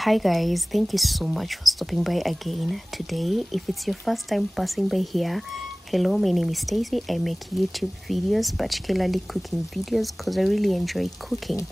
hi guys. Thank you so much for stopping by again today. If it's your first time passing by here hello my name is stacy. I make youtube videos particularly cooking videos because i really enjoy cooking.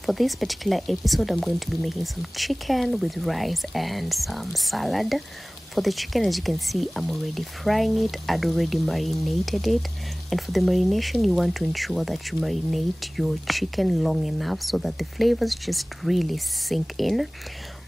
For this particular episode i'm going to be making some chicken with rice and some salad for the chicken as you can see i'm already frying it. I'd already marinated it. And for the marination you want to ensure that you marinate your chicken long enough so that the flavors just really sink in.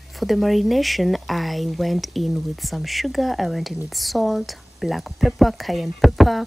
For the marination i went in with some sugar. I went in with salt black pepper cayenne pepper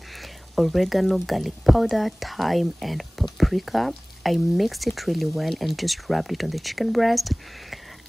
oregano garlic powder thyme and paprika. I mixed it really well and just rubbed it on the chicken breast.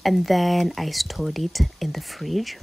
And then i stored it in the fridge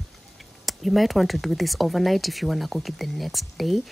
you might want to do this overnight if you want to cook it the next day.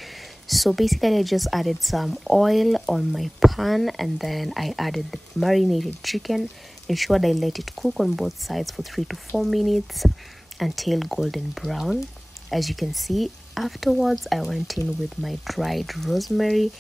So basically i just added some oil on my pan and then i added the marinated chicken. Ensured i let it cook on both sides for three to four minutes until golden brown. As you can see afterwards i went in with my dried rosemary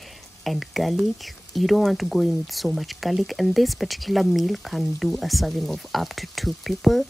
and garlic. You don't want to go in with so much garlic and this particular meal can do a serving of up to two people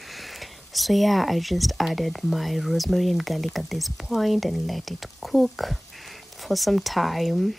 so yeah i just added my rosemary and garlic at this point and let it cook for some time.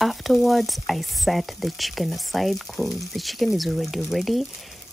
Afterwards i set the chicken aside because the chicken is already ready.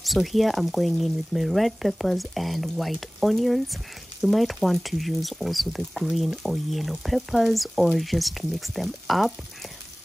So here i'm going in with my red peppers and white onions. You might want to use also the green or yellow peppers or just mix them up.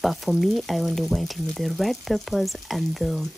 But for me i only went in with the red peppers and the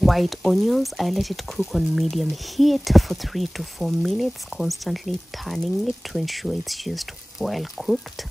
white onions. I let it cook on medium heat for three to four minutes constantly turning it to ensure it's just well cooked.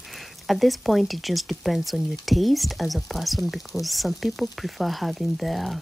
At this point it just depends on your taste as a person because some people prefer having their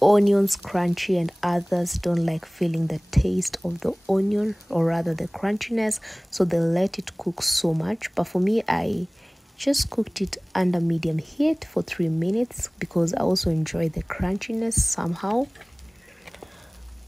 onions crunchy and others don't like feeling the taste of the onion or rather the crunchiness. So they let it cook so much. But for me i just cooked it under medium heat for three minutes because I also enjoy the crunchiness somehow.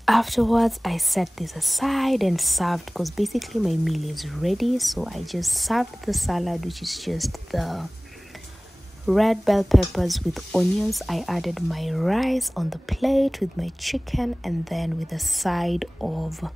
Afterwards, I set this aside and served because basically my meal is ready. So I just served the salad, which is just the red bell peppers with onions. I added my rice on the plate with my chicken and then with a side of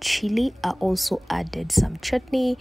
chili. I also added some chutney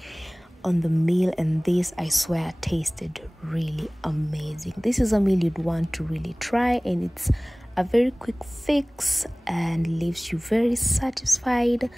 on the meal and this i swear tasted really amazing. This is a meal you'd want to really try and it's a very quick fix and leaves you very satisfied.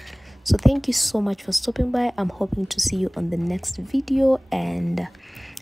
So thank you so much for stopping by. I'm hoping to see you on the next video and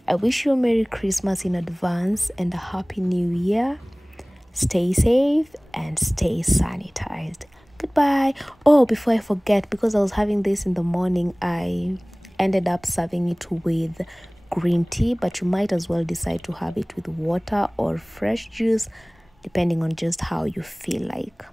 i wish you a merry christmas in advance and a happy new year. Stay safe and stay sanitized. Goodbye. Oh before i forget because i was having this in the morning i ended up serving it with green tea but you might as well decide to have it with water or fresh juice depending on just how you feel like.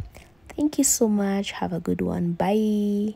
Thank you so much. Have a good one. Bye